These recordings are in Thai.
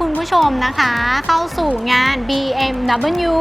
คุณผู้ชมนะคะ เข้าสู่งาน BMW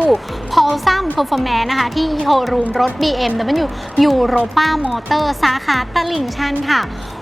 p u l s u m Performance นะคะ ที่โชว์รูมรถ BMW Europa Motor สาขาตลิ่งชันค่ะ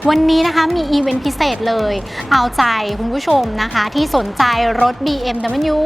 วันนี้นะคะมีอีเวนต์พิเศษเลย เอาใจคุณผู้ชมนะคะ ที่สนใจรถ BMW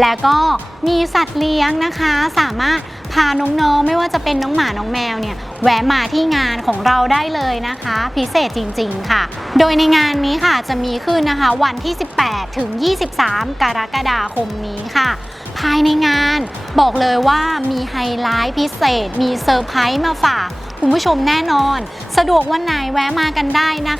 และก็มีสัตว์เลี้ยงนะคะสามารถ พาน้องๆ ไม่ว่าจะเป็นน้องหมาน้องแมวเนี่ยแวะมาที่งานของเราได้เลยนะคะ พิเศษจริงๆค่ะ โดยในงานนี้ค่ะจะมีขึ้นนะคะวันที่ 18 ถึง 23 กรกฎาคมนี้ค่ะ ภายในงานบอกเลยว่ามีไฮไลท์พิเศษ มีเซอร์ไพรส์มาฝากคุณผู้ชมแน่นอน สะดวกวันไหนแวะมากันได้นะ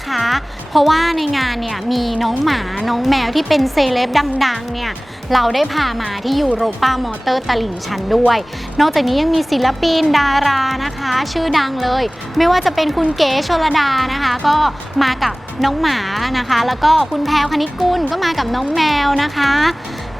คะ เพราะว่าในงานเนี่ยมีน้องหมาน้องแมวที่เป็นเซเลบดังๆเนี่ยเราได้พามาที่ยูโรปามอเตอร์ตลิ่งชันด้วย นอกจากนี้ยังมีศิลปินดารานะคะ ชื่อดังเลย ไม่ว่าจะเป็นคุณเก๋ชลดานะคะ ก็มากับน้องหมานะคะ แล้วก็คุณแพรวคณิกุลก็มากับน้องแมวนะคะ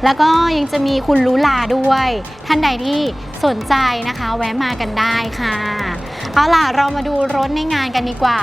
แล้วก็ยังจะมีคุณลุลาด้วย ท่านใดที่สนใจนะคะ แวะมากันได้ค่ะ เอาล่ะเรามาดูรถในงานกันดีกว่า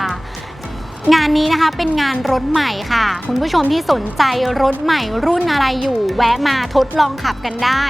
งานนี้นะคะเป็นงานรถใหม่ค่ะ คุณผู้ชมที่สนใจรถใหม่รุ่นอะไรอยู่ แวะมาทดลองขับกันได้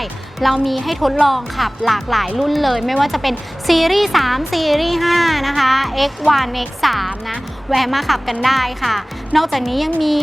เรามีให้ทดลองขับหลากหลายรุ่นเลย ไม่ว่าจะเป็นซีรีส์ 3 ซีรีส์ 5 นะคะ X1 X3 นะ แวะมาขับกันได้ค่ะ นอกจากนี้ยังมี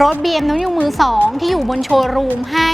รถ BMW มือ 2 ที่อยู่บนโชว์รูมให้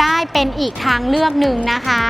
ได้เป็นอีกทางเลือกหนึ่งนะคะ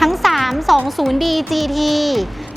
ทั้ง 320D GT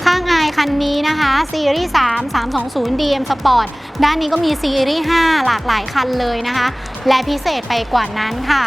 ข้าง นนี้นะคะซีรีส์3 320 DM Sport ด้านนี้ก็มีซีรีส์5 หลากหลายคันเลยนะคะ และพิเศษไปกว่านั้นค่ะ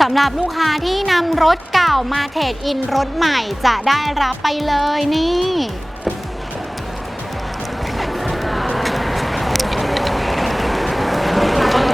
สำหรับลูกค้าที่นำรถเก่ามาเทรดอินรถใหม่จะได้รับไปเลยนี่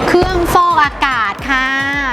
เครื่องฟอกอากาศค่ะ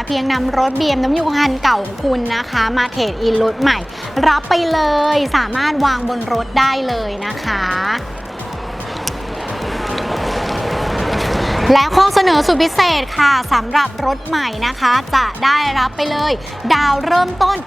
เพียงนำรถ BMW คันเก่าของคุณนะคะ มาเทรดอินรถใหม่ รับไปเลยสามารถวางบนรถได้เลยนะคะ และข้อเสนอสุดพิเศษค่ะสำหรับรถใหม่นะคะ จะได้รับไปเลย ดาวเริ่มต้น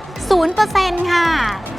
0%ค่ะ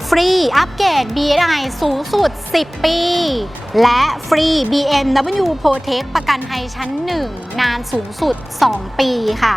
ฟรีอัปเกรด BSI สูงสุด 10 ปี และฟรี BMW Protect ประกันภัยชั้น 1 นานสูงสุด 2 ปีค่ะ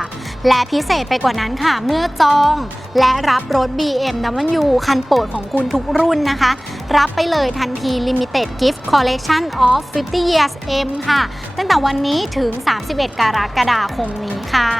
และพิเศษไปกว่านั้นค่ะ เมื่อจองและรับรถ BMW คันโปรดของคุณทุกรุ่นนะคะ รับไปเลยทันที Limited Gift Collection of 50 Years M ค่ะ ตั้งแต่วันนี้ถึง 31 กรกฎาคมนี้ค่ะ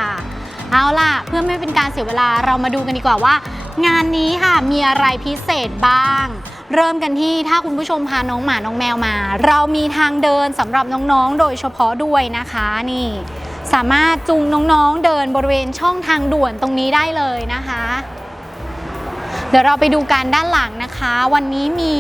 เอาล่ะ เพื่อไม่เป็นการเสียเวลาเรามาดูกันดีกว่าว่า งานนี้ค่ะมีอะไรพิเศษบ้าง เริ่มกันที่ถ้าคุณผู้ชมพาน้องหมาน้องแมวมา เรามีทางเดินสำหรับน้องๆ โดยเฉพาะด้วยนะคะนี่ สามารถจูงน้องๆเดินบริเวณช่องทางด่วนตรงนี้ได้เลยนะคะ เดี๋ยวเราไปดูกันด้านหลังนะคะ วันนี้มี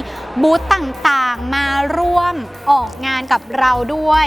บูธต่างๆมาร่วมออกงานกับเราด้วย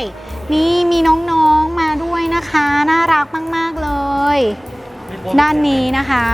นี่มีน้องๆมาด้วยนะคะ น่ารักมากๆเลย ด้านนี้นะคะ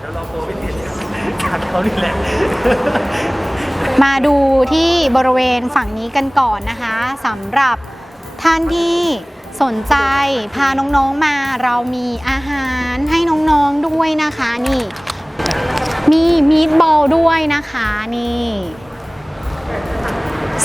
เดี๋ยวเราโปรไม่ติดขัดเขานี่แหละ มาดูที่บริเวณฝั่งนี้กันก่อนนะคะสำหรับท่านที่สนใจพาน้องๆมาเรามีอาหารให้น้องๆด้วยนะคะนี่ มีมีดบอลด้วยนะคะนี่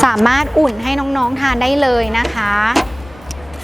สามารถอุ่นให้น้องๆทานได้เลยนะคะ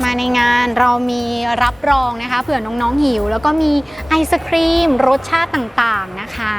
มาในงานเรามีรับรองนะคะ เผื่อน้องๆหิว แล้วก็มีไอศครีมรสชาติต่างๆนะคะ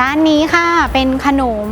ด้านนี้ค่ะเป็นขนม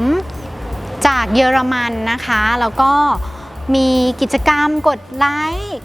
จากเยอรมันนะคะ แล้วก็มีกิจกรรมกดไลค์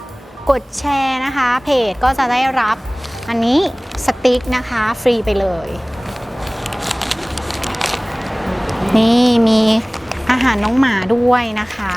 กดแชร์นะคะ เพจก็จะได้รับอันนี้สติ๊กนะคะ ฟรีไปเลย นี่มีอาหารน้องหมาด้วยนะคะ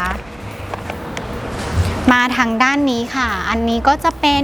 มาทางด้านนี้ค่ะ อันนี้ก็จะเป็น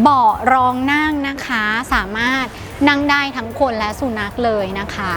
เบาะรองนั่งนะคะ สามารถ นั่งได้ทั้งคนและสุนัขเลยนะคะ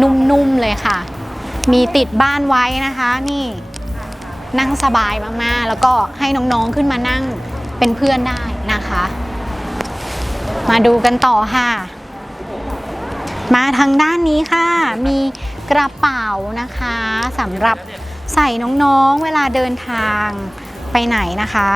นุ่มๆเลยค่ะ มีติดบ้านไว้นะคะนี่ นั่งสบายมากๆ แล้วก็ให้น้องๆขึ้นมานั่งเป็นเพื่อนได้นะคะ มาดูกันต่อค่ะ มาทางด้านนี้ค่ะ มีกระเป๋านะคะสำหรับใส่น้องๆเวลาเดินทางไปไหนนะคะ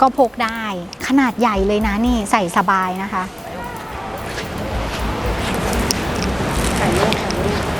ก็พกได้ขนาดใหญ่เลยนะนี่ใส่สบายนะคะ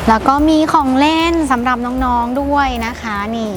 แล้วก็มีของเล่นสำหรับน้องๆด้วยนะคะนี่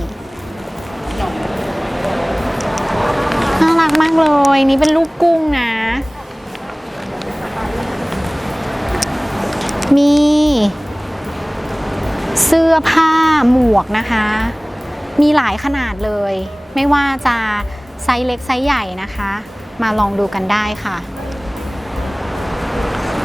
น่ารักมากเลย นี่เป็นลูกกุ้งนะ มีเสื้อผ้าหมวกนะคะ มีหลายขนาดเลย ไม่ว่าจะไซส์เล็กไซส์ใหญ่นะคะ มาลองดูกันได้ค่ะ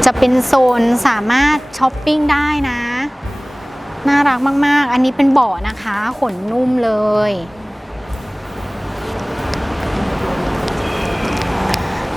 จะเป็นโซนสามารถช้อปปิ้งได้นะ น่ารักมาก ๆ อันนี้เป็นเบาะนะคะ ขนนุ่มเลย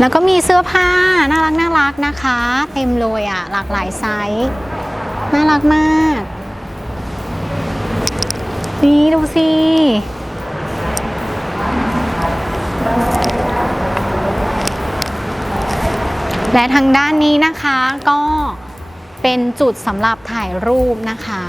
แล้วก็มีเสื้อผ้าน่ารักน่ารักนะคะ เต็มเลยอะ่ะ หลากหลายไซส์น่ารักมาก นี่ดูสิและทางด้านนี้นะคะก็เป็นจุดสำหรับถ่ายรูปนะคะ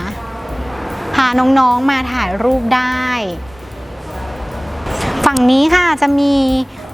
าน้องๆมาถ่ายรูปได้ ฝั่งนี้ค่ะจะมี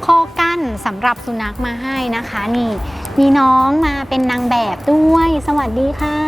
ข้อกั้นสำหรับสุนัขมาให้นะคะนี่มีน้องมาเป็นนางแบบด้วย สวัสดีค่ะ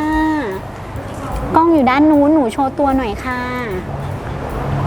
กล้องอยู่ด้านนู้นหนูโชว์ตัวหน่อยค่ะ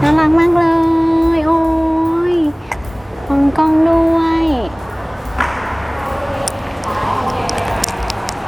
น่ารักมากเลย โอ้ยมองกล้องด้วย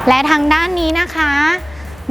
และทางด้านนี้นะคะ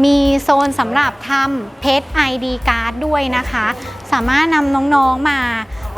มีโซนสำหรับทำเพจ ID card ด้วยนะคะ สามารถนำน้องๆมา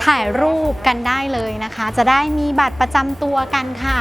ถ่ายรูปกันได้เลยนะคะ จะได้มีบัตรประจำตัวกันค่ะ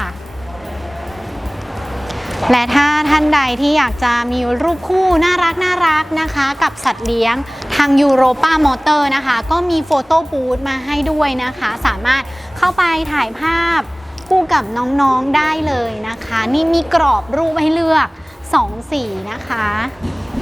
และถ้าท่านใดที่อยากจะมีรูปคู่น่ารักน่ารักนะคะ กับสัตว์เลี้ยงทางยูโรป้ามอเตอร์นะคะ ก็มีโฟโต้บูธมาให้ด้วยนะคะ สามารถเข้าไปถ่ายภาพคู่กับน้องๆได้เลยนะคะ นี่มีกรอบรูปให้เลือก 2 สีนะคะ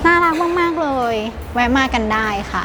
น่ารักมากๆเลย แวะมากันได้ค่ะ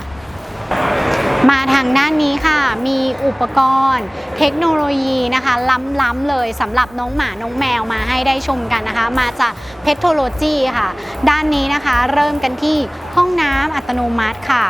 มาทางด้านนี้ค่ะ มีอุปกรณ์ เทคโนโลยีนะคะล้ำๆเลยสำหรับน้องหมา น้องแมวมาให้ได้ชมกันนะคะ มาจากเพทโลจีค่ะ ด้านนี้นะคะเริ่มกันที่ห้องน้ำอัตโนมัติค่ะ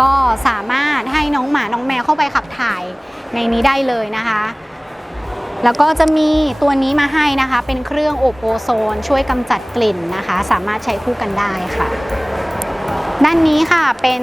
ก็สามารถให้น้องหมา น้องแมวเข้าไปขับถ่ายในนี้ได้เลยนะคะ แล้วก็จะมีตัวนี้มาให้นะคะ เป็นเครื่องอบโอโซน ช่วยกำจัดกลิ่นนะคะ สามารถใช้คู่กันได้ค่ะ ด้านนี้ค่ะเป็น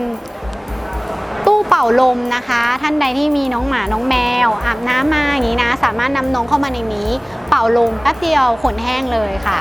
ตู้เป่าลมนะคะ ท่านใดที่มีน้องหมาน้องแมว อาบน้ำมาอย่างนี้นะ สามารถนำน้องเข้ามาในนี้ เป่าลมแป๊บเดียวขนแห้งเลยค่ะ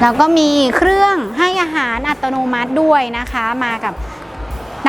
แล้วก็มีเครื่องให้อาหารอัตโนมัติด้วยนะคะ มากับ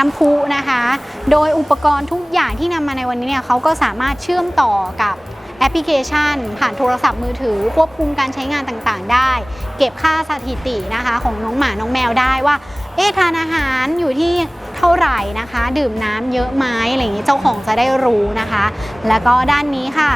น้ำพุนะคะ โดยอุปกรณ์ทุกอย่างที่นำมาในวันนี้เนี่ยเขาก็สามารถเชื่อมต่อกับแอปพลิเคชัน ผ่านโทรศัพท์มือถือ ควบคุมการใช้งานต่างๆ ได้ เก็บค่าสถิตินะคะ ของน้องหมาน้องแมวได้ว่า เอ๊ะทานอาหารอยู่ที่เท่าไหร่นะคะ ดื่มน้ำเยอะไหมอะไรอย่างนี้เจ้าของจะได้รู้นะคะ แล้วก็ด้านนี้ค่ะ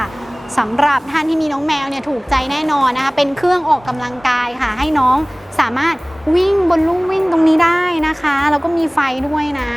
สำหรับท่านที่มีน้องแมวเนี่ยถูกใจแน่นอนนะคะ เป็นเครื่องออกกำลังกายค่ะให้น้อง สามารถวิ่งบนลู่วิ่งตรงนี้ได้นะคะแล้วก็มีไฟด้วยนะ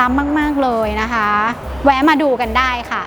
ล้ำมาก ๆ เลยนะคะ แวะมาดูกันได้ค่ะ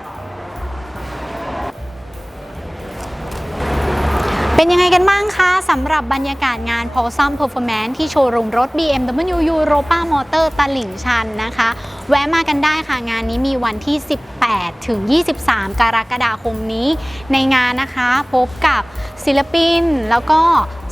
เป็นยังไงกันบ้างคะสำหรับบรรยากาศงาน p o s u m Performance ที่โชว์รูมรถ BMW Europa Motor ตลิ่งชันนะคะ แวะมากันได้ค่ะ งานนี้มีวันที่ 18 ถึง 23 กรกฎาคมนี้ ในงานนะคะพบกับศิลปิน แล้วก็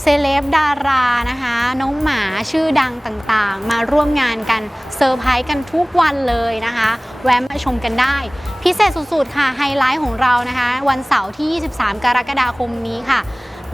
เซเลบดารานะคะ น้องหมาชื่อดังต่างๆ มาร่วมงานกันเซอร์ไพรส์กันทุกวันเลยนะคะ แวะมาชมกันได้ พิเศษสุดๆค่ะไฮไลท์ของเรานะคะ วันเสาร์ที่ 23 กรกฎาคมนี้ค่ะ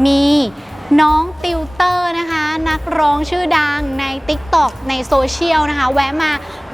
มีน้องติวเตอร์นะคะ นักร้องชื่อดังใน TikTok ในโซเชียลนะคะ แวะมา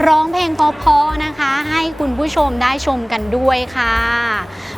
ร้องเพลงเพราะๆนะคะ ให้คุณผู้ชมได้ชมกันด้วยค่ะ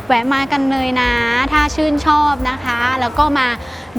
แวะมากันเลยนะ ถ้าชื่นชอบนะคะ แล้วก็มา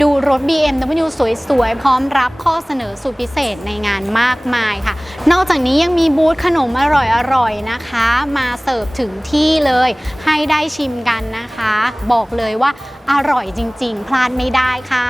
ดูรถ BMW สวยๆ พร้อมรับข้อเสนอสุดพิเศษในงานมากมายค่ะ นอกจากนี้ยังมีบูธขนมอร่อยๆนะคะ มาเสิร์ฟถึงที่เลยให้ได้ชิมกันนะคะ บอกเลยว่าอร่อยจริงๆ พลาดไม่ได้ค่ะ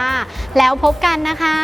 แล้วพบกันนะคะ